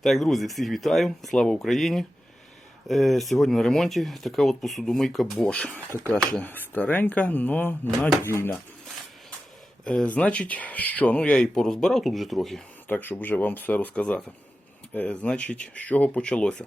Так, друзі, всіх вітаю. Слава Україні. Е, сьогодні на ремонті така от посудомийка Bosch. Така ще старенька, но надійна. Е, значить, що? Ну, я її порозбирав тут вже трохи, так щоб вже вам все розказати. Е, значить, з чого почалося?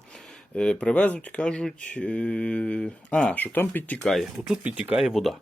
Е, привезуть, кажуть, е, а, що там підтікає. Отут підтікає вода.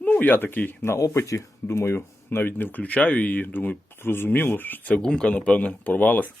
Ну, я такий на опиті, думаю, навіть не включаю її. Думаю, зрозуміло, що ця гумка, напевне, порвалась.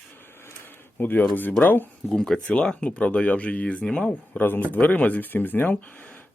От я розібрав, гумка ціла. Ну, правда, я вже її знімав разом з дверима, зі всім зняв.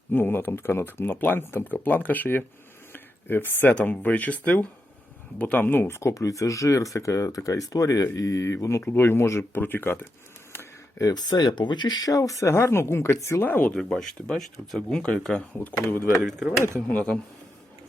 Ну, вона там така на, на план, там така планка ще є. Е, Все там вичистив, бо там ну, скоплюється жир, всяка така історія, і воно тудою може протікати. Е, Все я повичищав, все гарно, гумка ціла. От як бачите, бачите, ця гумка, яка, от коли ви двері відкриваєте, вона там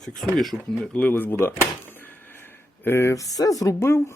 фіксує, щоб не лилась вода. Е, Все зробив,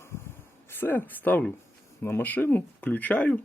все ставлю на машину, включаю.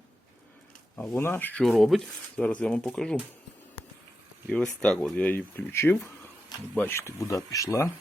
А вона що робить? Зараз я вам покажу. І ось так от я її включив. Бачите, вода пішла.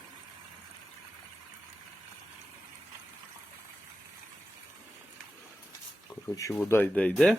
Коротше, вода йде, йде.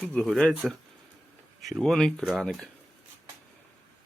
Тут загоряється червоний краник.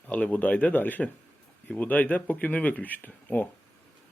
Але вода йде далі. І вода йде, поки не виключите. О,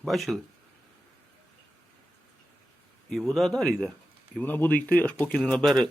бачили? І вода далі йде. І вона буде йти, аж поки не набере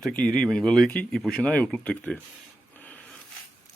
такий рівень великий і починає отут текти.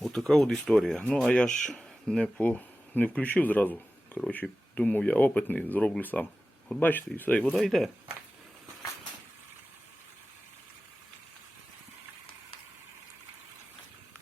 Отака от історія. Ну, а я ж не, по... не включив зразу. Коротше, думав, я опитний, зроблю сам. От бачите, і все, і вода йде.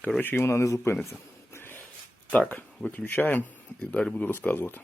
Коротше, і вона не зупиниться. Так, виключаємо і далі буду розказувати.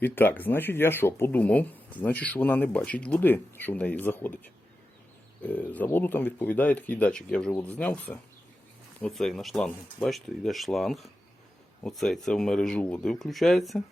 І так, значить, я що, подумав, значить, що вона не бачить води, що в неї заходить. Е, За воду там відповідає такий датчик. Я вже от зняв все. Оцей на шлангу. Бачите, йде шланг. Оцей це в мережу води включається.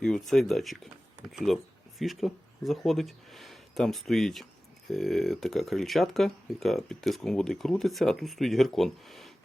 І оцей датчик. От сюди фішка заходить. Там стоїть е, така крильчатка, яка під тиском води крутиться, а тут стоїть геркон,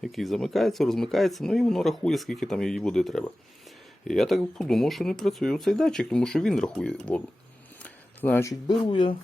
який замикається, розмикається, ну і воно рахує, скільки там її води треба. І я так подумав, що не працює цей датчик, тому що він рахує воду. Значить, беру я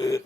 е,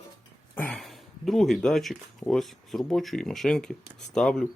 другий датчик, ось з робочої машинки, ставлю.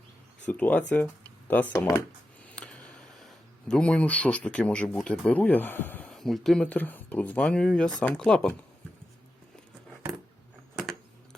Ситуація та сама. Думаю, ну що ж таке може бути? Беру я мультиметр, продзванюю я сам клапан.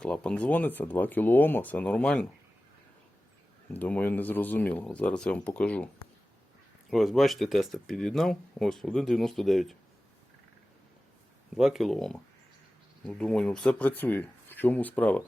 Клапан дзвониться, 2 кОм, все нормально. Думаю, не зрозуміло. Зараз я вам покажу. Ось, бачите, тестер під'єднав. Ось 1,99. 2 кОм. Ну, думаю, ну все працює. В чому справа?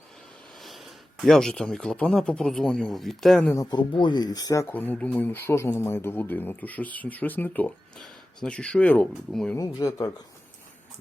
Я вже там і клапана попродзвонював, і тени на пробої, і всякого. Ну, думаю, ну що ж воно має до води? Ну то щось, щось не то. Значить, що я роблю? Думаю, ну вже так.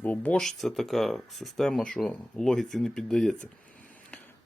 Бо Bosch це така система, що логіці не піддається.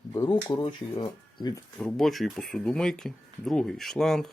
Беру, коротше, я від робочої посудомийки, другий шланг.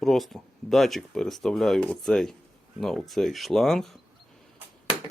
Просто датчик переставляю оцей на оцей шланг.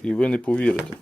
І ви не повірите.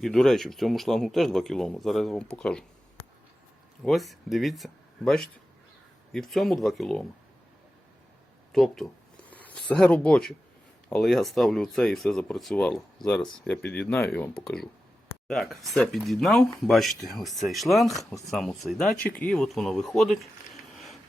І, до речі, в цьому шлангу теж 2 км. Зараз я вам покажу. Ось, дивіться, бачите? І в цьому 2 км. Тобто, все робоче. Але я ставлю це і все запрацювало. Зараз я під'єднаю і вам покажу. Так, все під'єднав. Бачите, ось цей шланг, ось сам цей датчик, і от воно виходить.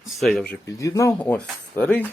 Все я вже під'єднав. Ось старий.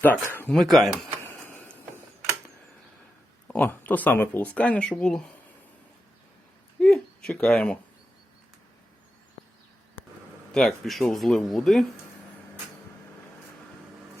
Так, вмикаємо. О, то саме полоскання, що було. І чекаємо. Так, пішов злив води.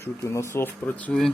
Чути насос працює.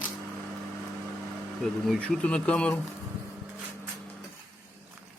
Я думаю, чути на камеру.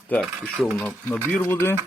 Так, пішов на набір води.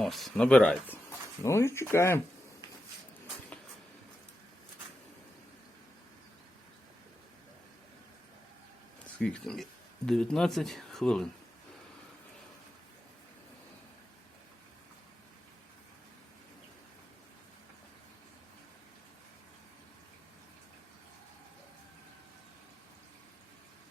Ось, набирається. Ну і чекаємо. Скільки там є? 19 хвилин.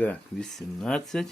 Так, 18.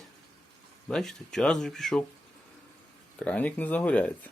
Бачите, час вже пішов. Кранік не загоряється.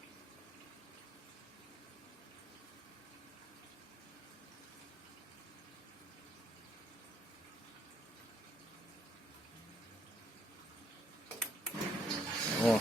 О,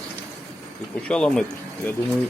і почала мити. Я думаю,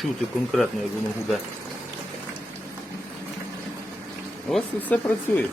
чути конкретно, як воно гуде. Ось і все працює.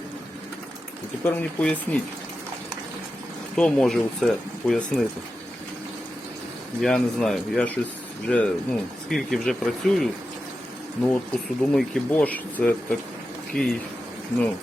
І тепер мені поясніть, хто може це пояснити. Я не знаю. Я щось вже, ну, скільки вже працюю, ну от посудомийки Bosch це такий, ну,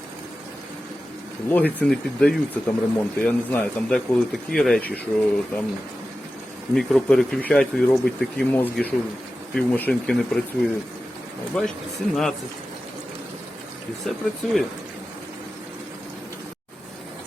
логіці не піддаються там ремонти. Я не знаю, там деколи такі речі, що там мікропереключатель робить такі мозги, що півмашинки не працює. А бачите, 17. І все працює.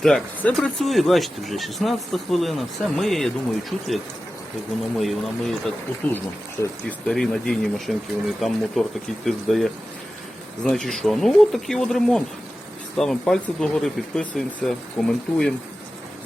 Так, все працює, бачите, вже 16 хвилина, все миє, я думаю, чути, як, як воно миє, вона миє так потужно. Ще ті старі надійні машинки, вони там мотор такий тиск дає. Значить що? Ну от такий от ремонт. Ставимо пальці догори, підписуємося, коментуємо.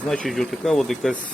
Значить, отака от якась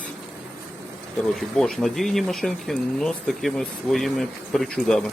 коротше, Bosch надійні машинки, але з такими своїми причудами.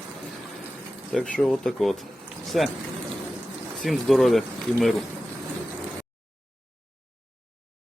Так що отак от. Все. Всім здоров'я і миру.